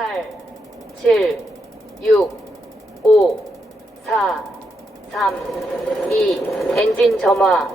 8, 7, 6, 5, 4, 3, 2, 엔진 점화,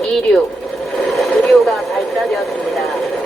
26, 의료가 발사되었습니다.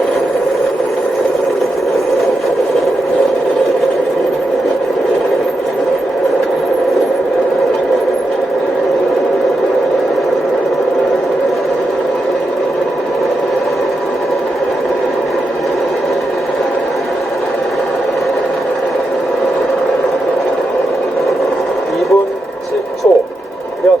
이분 7초면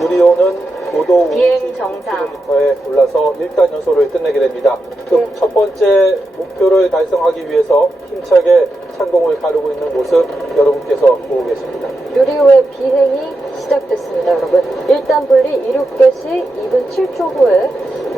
누리호는 고도 비행 정상. 50km에 올라서 1단 연소를 끝내게 됩니다. 그 네. 첫 번째 목표를 달성하기 위해서 힘차게 창공을 가르고 있는 모습 여러분께서 보고 계십니다. 유리호의 비행이 시작됐습니다, 여러분. 1단 분리 이륙 개 시 2분 7초 후에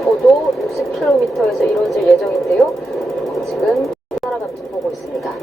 고도 60km에서 이루어질 예정인데요. 어, 지금 살아감지 보고 있습니다.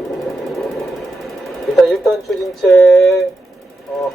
일단 1단 추진체의 어,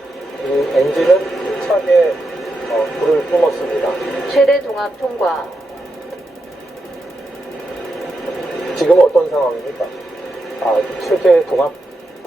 이 엔진은 어, 불을 뿜었습니다. 최대 동합 통과. 지금 어떤 상황입니까? 아, 최대 동합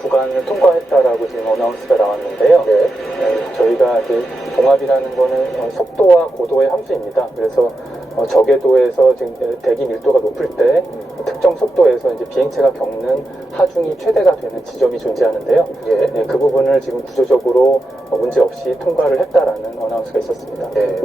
구간을 통과했다라고 지금 어나운스가 나왔는데요. 네. 네, 저희가 이제 동합이라는 거는 어, 속도와 고도의 함수입니다. 그래서 어, 저궤도에서 지금 대기 밀도가 높을 때 특정 속도에서 이제 비행체가 겪는 하중이 최대가 되는 지점이 존재하는데요. 예. 네, 그 부분을 지금 구조적으로 어, 문제 없이 통과를 했다라는 어나운스가 있었습니다. 네.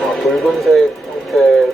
아, 붉은색 형태로 아,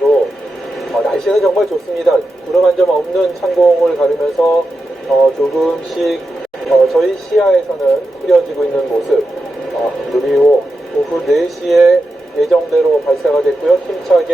날씨는 정말 좋습니다. 구름 한 점 없는 창공을 가르면서 어, 조금씩 어, 저희 시야에서는 흐려지고 있는 모습 어, 누리호 오후 4시에 예정대로 발사가 됐고요. 힘차게